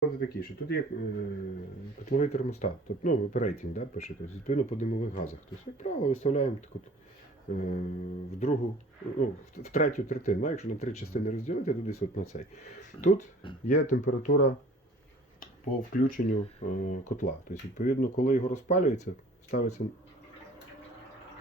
Такі, що тут є е, котловий термостат, тобто ну, оперейтинг, да, пише, відповідно по димових газах. Тобто, як правило, виставляємо так от, е, в другу, ну, в, третю третину, якщо на три частини розділити, то десь от на цей. Тут є температура по включенню е, котла. Тобто, відповідно, коли його розпалюється, ставиться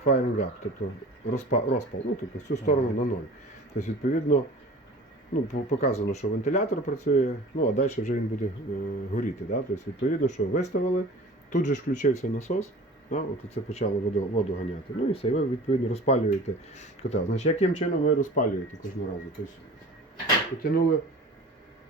firing up, тобто розпал, розпал ну, тобто в цю сторону на ноль. Тобто, відповідно, ну, показано, що вентилятор працює, ну а далі вже він буде е, горіти. Да? Тобто, відповідно, що виставили, тут же ж включився насос, да? от це почало воду, воду ганяти. Ну і все, і ви відповідно розпалюєте котел. Значить, яким чином ви розпалюєте кожного разу? Тобто, потягнули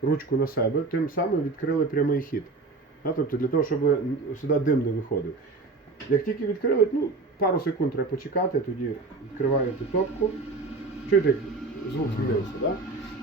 ручку на себе, тим самим відкрили прямий хід. Да? Тобто для того, щоб сюди дим не виходив. Як тільки відкрили, ну, пару секунд треба почекати, тоді відкриваєте топку. Чуєте, звук змінився. Да?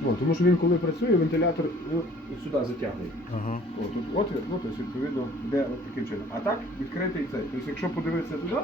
О, тому що він коли працює, вентилятор ну, сюди затягує. Ага. О, тут отвір, ну, тобто, відповідно, йде от таким чином. А так відкритий цей. Тобто, якщо подивитися туди,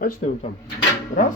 бачите, он там. Раз,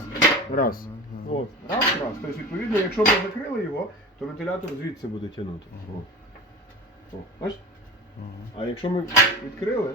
раз. От, раз, раз. Тобто, відповідно, якщо ми закрили його, то вентилятор звідси буде тягнути. О. О, бачите? А якщо ми відкрили,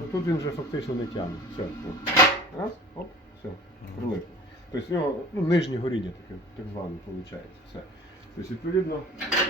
то тут він вже фактично не тягне. Все. От. Раз, оп, все, прилипло. Тобто в нього ну, нижнє горіння таке, так зване, виходить. Все. Тобто, відповідно,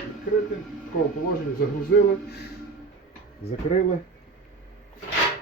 відкрити, в такому положенні загрузили, закрили,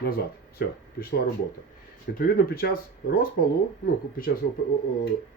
назад. Все, пішла робота. Відповідно, під час розпалу, ну, під час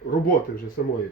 роботи вже самої,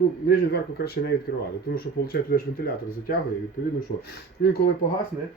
ну, нижню дверку краще не відкривати, тому що, виходить, туди ж вентилятор затягує, відповідно, що він коли погасне,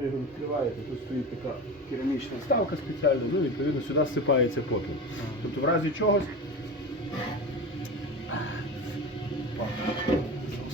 ви відкриваєте, тут стоїть така керамічна ставка спеціальна, ну, відповідно, сюди всипається попіл. Тобто в разі чогось.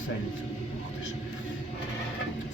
Ж.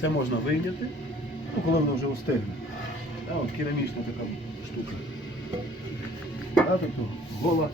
Це можна вийняти, ну, коли воно вже остигне. Да, от керамічна така штука. Да, тобто гола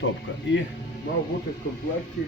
топка. І мав бути в комплекті,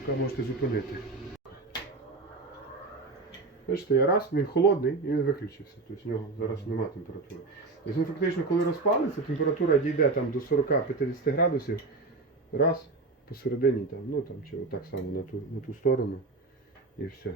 яка можете зупинити. Бачите, я раз, він холодний і він виключився. Тобто в нього зараз немає температури. Тобто він фактично, коли розпалиться, температура дійде там до 40-50 градусів, раз, посередині там, ну там чи отак само на ту, на ту сторону. І все.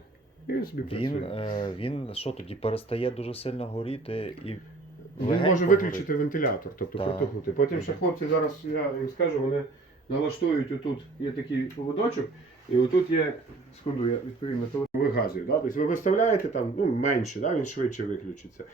І він собі Він, працює. е, він що тоді перестає дуже сильно горіти і. Він легенько може горить? виключити вентилятор, тобто Так. протухнути. Потім ще Мгм. хлопці зараз, я їм скажу, вони налаштують отут, є такий поводочок, і отут є, секунду, я відповім телефон вигазую. Да? Тобто ви виставляєте там ну, менше, да? він швидше виключиться.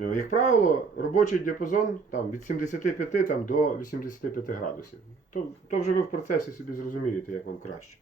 Е, Як правило, робочий діапазон там, від 75 там, до 85 градусів. То, то вже ви в процесі собі зрозумієте, як вам краще.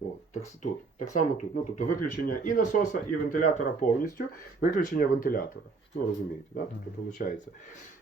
От, так, тут, так само тут. Ну, тобто виключення і насоса, і вентилятора повністю, виключення вентилятора. Ну, розумієте, да? тобто, виходить.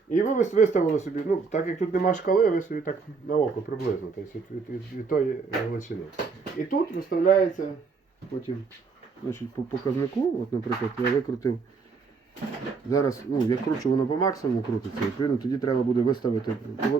І ви виставили собі, ну, так як тут нема шкали, ви собі так на око приблизно, тобто від, від, від, від тої величини. І тут виставляється потім значить, по показнику, от, наприклад, я викрутив. Зараз, ну, я кручу, воно по максимуму крутиться, відповідно, тоді треба буде виставити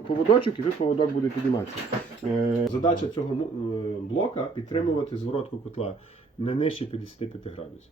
поводочок, і тут поводок буде підніматися. Е, задача цього е, блока підтримувати зворотку котла не нижче 55 градусів.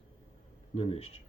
Не нижче.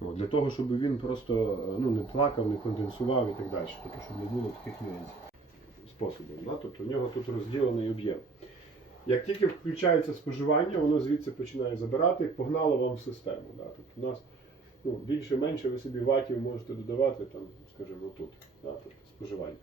Для того, щоб він просто е, ну, не плакав, не конденсував і так далі. Тобто, щоб не було таких нюансів способом. Да? Тобто, в нього тут розділений об'єм. Як тільки включається споживання, воно звідси починає забирати погнало вам в систему. Да? Тобто, у нас ну, більше-менше ви собі ватів можете додавати, там, скажімо, тут, да? тобто, споживання.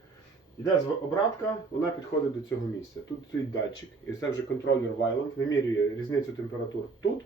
Йде обратка, вона підходить до цього місця. Тут стоїть датчик. І це вже контролер Вайланд вимірює різницю температур тут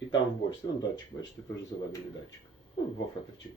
і там в бочці. Ну, датчик, бачите, теж заведений датчик. Ну, гофра терчить.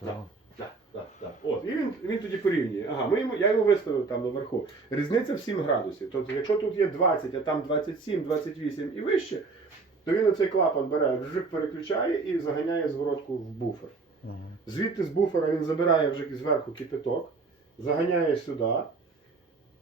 Так. Так, так, так. От, і він, він тоді порівнює. Ага, ми йому, я йому виставив там наверху. Різниця в 7 градусів. Тобто, якщо тут є 20, а там 27, 28 і вище, то він оцей клапан бере, вжик переключає і заганяє зворотку в буфер. Звідти з буфера він забирає вже зверху кипяток, заганяє сюди.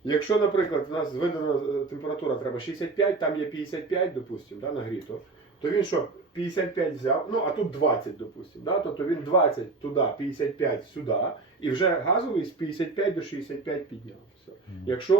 Якщо, наприклад, у нас видана е, температура треба 65, там є 55, допустимо, да, нагріто, то він що, 55 взяв, ну а тут 20, допустимо. Да? Тобто він 20 туди, 55 сюди, і вже газовий з 55 до 65 підняв. Все. Якщо,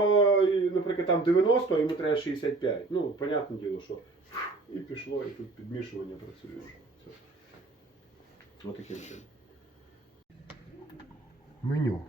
наприклад, там 90, йому треба 65. Ну, понятне діло, що і пішло, і тут підмішування працює. Ось таким чином. Меню.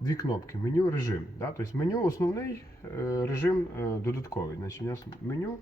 Дві кнопки. Меню, режим. Да? Тобто меню основний, е, режим е, додатковий. Значить, у нас меню.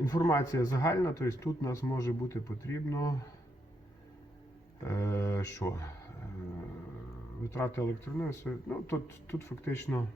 Інформація загальна, тобто тут нас може бути потрібно. Е, що? Е, витрати електроенергії. Ну, тут, тут фактично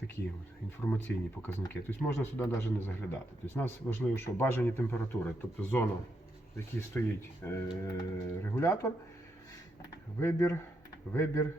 такі інформаційні показники. Тобто можна сюди навіть не заглядати. Тобто нас важливо, що бажані температури, тобто зона, в якій стоїть е, регулятор, вибір, вибір,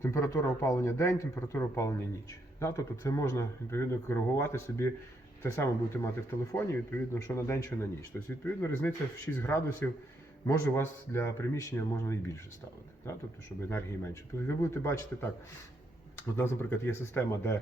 температура опалення день, температура опалення ніч. Да? Тобто це можна відповідно коригувати собі. Те саме будете мати в телефоні, відповідно, що на день, що на ніч. Тобто, відповідно, різниця в 6 градусів може у вас для приміщення можна і більше ставити, да? тобто, щоб енергії менше. Тобто ви будете бачити так. От у нас, наприклад, є система, де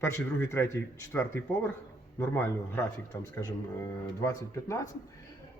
перший, другий, третій, четвертий поверх, нормально графік, там, скажімо, е, 20-15,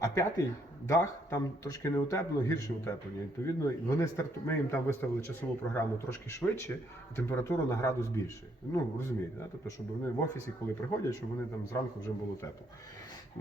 а п'ятий дах там трошки не утеплено, гірше утеплення. Відповідно, вони старту... ми їм там виставили часову програму трошки швидше, і температуру на градус більше. Ну, розумієте, да? тобто, щоб вони в офісі, коли приходять, щоб вони там зранку вже було тепло.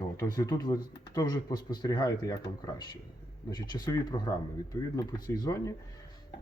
О, тобто тут ви то вже поспостерігаєте, як вам краще. Значить, часові програми. Відповідно, по цій зоні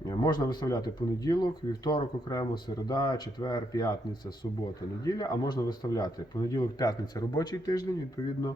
е, можна виставляти понеділок, вівторок окремо, середа, четвер, п'ятниця, субота, неділя, а можна виставляти понеділок, п'ятниця робочий тиждень, відповідно,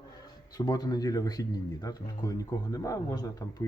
субота, неділя, вихідні дні. Да? Тобто, коли нікого немає, можна там по-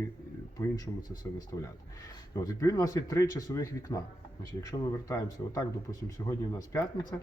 по-іншому це все виставляти. От, відповідно, у нас є три часових вікна. Значить, якщо ми вертаємося отак, допустимо, сьогодні у нас п'ятниця,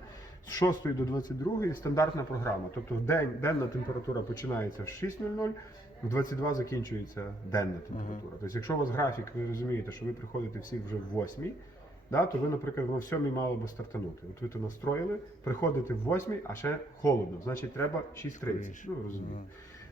з 6 до 22 стандартна програма. Тобто в день денна температура починається в 6.00, в 22 закінчується денна температура. Тобто, якщо у вас графік, ви розумієте, що ви приходите всі вже в 8, да, то ви, наприклад, в 7 мало би стартанути. От ви то настроїли, приходите в 8, а ще холодно, значить треба 6.30. Ну, розумієте.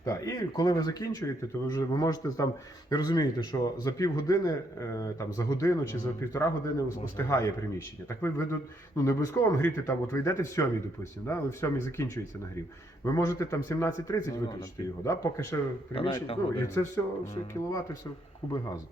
Так, і коли ви закінчуєте, то ви вже ви можете там, ви розумієте, що за півгодини, е, там за годину чи за півтора години остигає приміщення. Так ви, ви ну, не обов'язково вам гріти там, от ви йдете в сьомій, допустимо, да? ви в сьомій закінчується нагрів. Ви можете там 17.30 Ну, виключити на його, да? поки ще приміщення. Ну, і це все, все кіловати, все куби газу.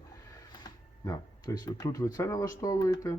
Да. Тобто тут ви це налаштовуєте.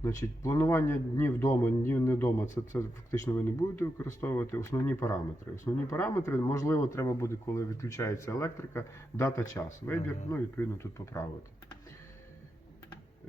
Значить, планування днів вдома, днів не вдома, це, це фактично ви не будете використовувати. Основні параметри. Основні параметри, можливо, треба буде, коли відключається електрика, дата час. Вибір, Ага. ну, відповідно, тут поправити.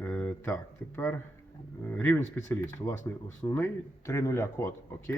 Е, так, тепер е, рівень спеціалісту. Власне, основний 3.0 код ОК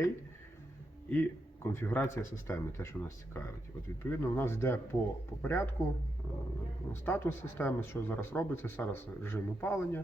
і конфігурація системи, те, що нас цікавить. От, відповідно, в нас йде по, по порядку е, статус системи, що зараз робиться, зараз режим опалення.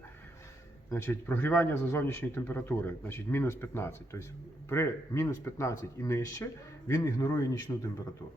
Значить, прогрівання за зовнішньої температури, значить, мінус 15. Тобто при мінус 15 і нижче він ігнорує нічну температуру.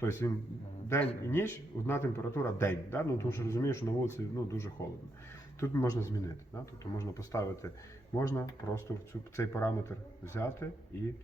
Тобто він день і ніч, одна температура день. Да? Ну, тому що розумієш, що на вулиці ну, дуже холодно. Тут можна змінити. Да? Тобто можна поставити, можна просто цю, цей параметр взяти і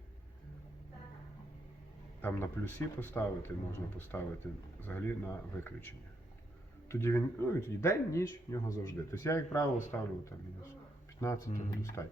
там на плюсі поставити, можна поставити взагалі на виключення. Тоді він, ну і день, ніч, в нього завжди. Тобто я, як правило, ставлю там мінус 15, того Мгм. достатньо.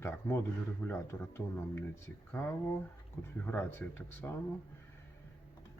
Так, модуль регулятора то нам не цікаво. Конфігурація так само.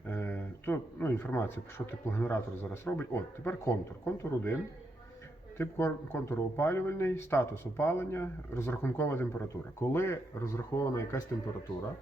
Е, то, ну, інформація, про що теплогенератор зараз робить. От, тепер контур. Контур 1. Тип контуру опалювальний, статус опалення, розрахункова температура. Коли розрахована якась температура,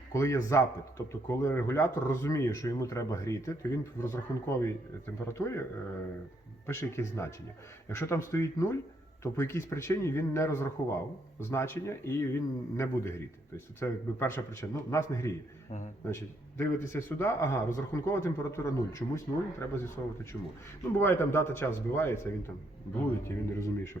коли є запит, тобто коли регулятор розуміє, що йому треба гріти, то він в розрахунковій температурі е, пише якесь значення. Якщо там стоїть 0, то по якійсь причині він не розрахував значення і він не буде гріти. Тобто це якби перша причина. Ну, нас не гріє. Мгм. Значить, дивитеся сюди, ага, розрахункова температура 0, чомусь 0, треба з'ясовувати чому. Ну, буває, там дата час збивається, він там блудить і він не розуміє, що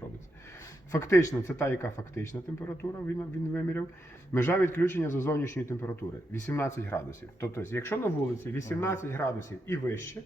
робиться. Фактично, це та, яка фактична температура, він, він виміряв. Межа відключення за зовнішньої температури 18 градусів. Тобто, якщо на вулиці 18 градусів і вище,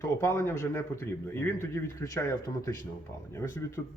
то опалення вже не потрібно. І він тоді відключає автоматичне опалення. Ви собі тут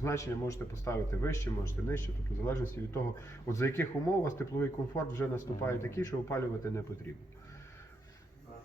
значення можете поставити вище, можете нижче, тобто в залежності від того, от за яких умов у вас тепловий комфорт вже наступає такий, що опалювати не потрібно.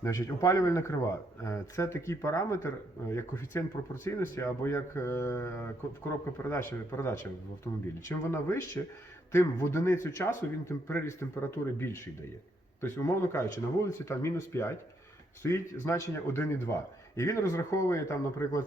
Значить, опалювальна крива Е, це такий параметр, е, як коефіцієнт пропорційності або як е, коробка передачі, передача в автомобілі. Чим вона вище, тим в одиницю часу він тим приріст температури більший дає. Тобто, умовно кажучи, на вулиці там мінус 5, стоїть значення 1,2. І він розраховує там, наприклад,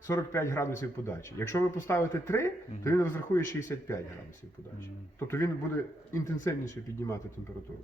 45 градусів подачі. Якщо ви поставите 3, то він розрахує 65 градусів подачі. Тобто він буде інтенсивніше піднімати температуру.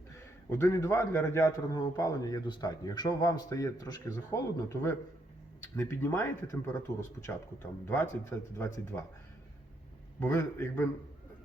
1,2 для радіаторного опалення є достатньо. Якщо вам стає трошки захолодно, то ви не піднімаєте температуру спочатку там 20-22. Бо ви якби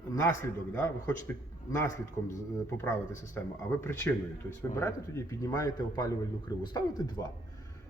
наслідок, да? ви хочете наслідком е, поправити систему, а ви причиною. Тобто ви берете тоді і піднімаєте опалювальну криву, ставите 2.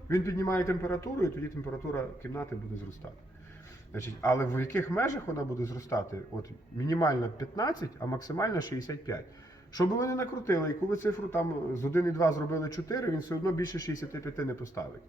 Він піднімає температуру, і тоді температура кімнати буде зростати. Значить, але в яких межах вона буде зростати? От мінімальна 15, а максимальна 65. Щоб ви не накрутили, яку ви цифру там з 1,2 зробили 4, він все одно більше 65 не поставить.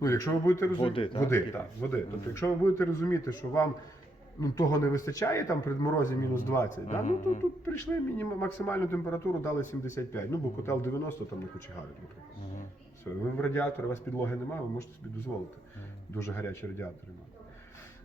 Ну, якщо ви будете розуміти. Води, так? Води, так, води. Тобто, якщо ви будете розуміти, що вам ну, того не вистачає там при морозі мінус 20, да? ну то тут прийшли мінімум, максимальну температуру дали 75. Ну, бо котел 90 там не кочегарить, наприклад. Все, ви в радіаторі, у вас підлоги немає, ви можете собі дозволити дуже гарячі радіатори мати.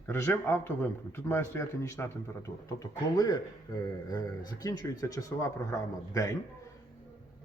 Режим авто вимкнуть. Тут має стояти нічна температура. Тобто, коли е, е, закінчується часова програма день,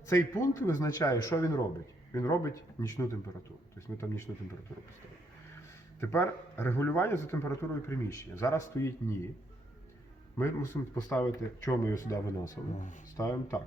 цей пункт визначає, що він робить. Він робить нічну температуру. Тобто ми там нічну температуру поставили. Тепер регулювання за температурою приміщення. Зараз стоїть ні. Ми мусимо поставити, чого ми його сюди виносили. Ставимо так.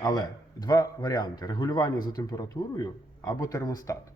Але два варіанти: регулювання за температурою або термостат.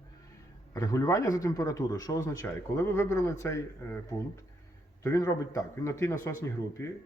Регулювання за температурою, що означає? Коли ви вибрали цей е, пункт, то він робить так: він на тій насосній групі,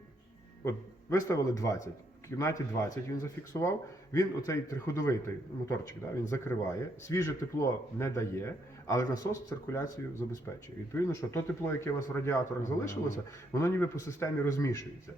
от виставили 20, в кімнаті 20 він зафіксував. Він оцей триходовий моторчик, да, він закриває, свіже тепло не дає, але насос циркуляцію забезпечує. Відповідно, що то тепло, яке у вас в радіаторах залишилося, воно ніби по системі розмішується.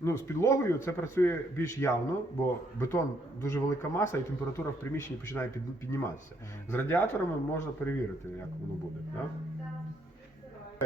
Ну, з підлогою це працює більш явно, бо бетон дуже велика маса, і температура в приміщенні починає підніматися. З радіаторами можна перевірити, як воно буде. Да?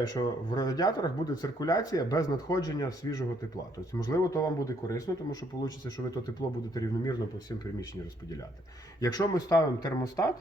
Що в радіаторах буде циркуляція без надходження свіжого тепла. Тобто, можливо, то вам буде корисно, тому що вийде, що ви то тепло будете рівномірно по всім приміщенням розподіляти. Якщо ми ставимо термостат,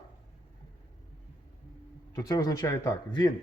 то це означає так: він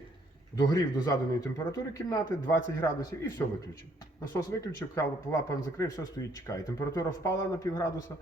догрів до заданої температури кімнати 20 градусів і все виключив. Насос виключив, клапан закрив, все стоїть, чекає. Температура впала на півградуса,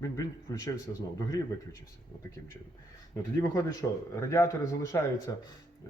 він, він включився знову. Догрів, виключився. Отаким чином. Ну, тоді виходить, що радіатори залишаються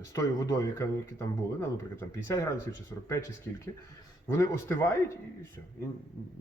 з тою водою, яка які там були, ну, наприклад, там 50 градусів чи 45 чи скільки. Вони остивають і все. І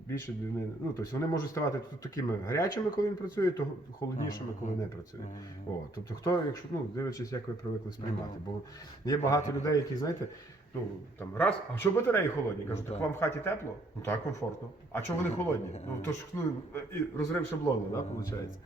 більше не, ну, тобто вони можуть ставати такими гарячими, коли він працює, то холоднішими, коли не працює. О, тобто, хто, якщо ну, дивлячись, як ви привикли сприймати, бо є багато людей, які, знаєте, ну там раз, а що батареї холодні? Кажу, Ну, так так. вам в хаті тепло? Ну так, комфортно. А чого вони холодні? Ну то ж ну і розрив шаблону, да, виходить.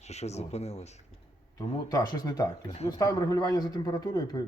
Що щось зупинилось. Тому так, щось не так. Ну, ставимо регулювання за температурою, е,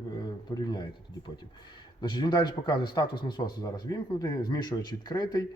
порівняєте тоді потім. Значить, він далі показує статус насосу зараз вімкнутий, змішувач відкритий.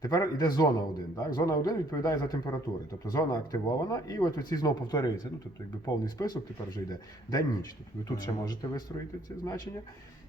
Тепер йде зона 1. Так? Зона 1 відповідає за температури. Тобто зона активована, і от ці знову повторюються. Ну, тобто, якби повний список тепер вже йде день-ніч. Тобто, ви тут ще можете вистроїти ці значення.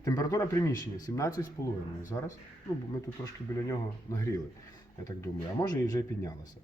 Температура приміщення 17,5 зараз. Ну, ми тут трошки біля нього нагріли, я так думаю. А може і вже й піднялося.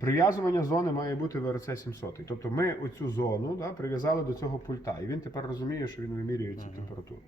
Прив'язування зони має бути ВРЦ 700. Тобто ми оцю зону да, прив'язали до цього пульта, і він тепер розуміє, що він вимірює цю Ага. температуру.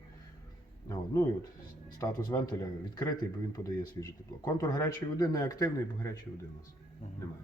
О, ну і от статус вентиля відкритий, бо він подає свіже тепло. Контур гарячої води не активний, бо гарячої води у нас Мгм. немає.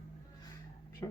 Все.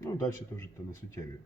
Ну, далі то вже не суттєві.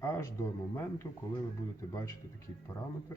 Аж до моменту, коли ви будете бачити такий параметр.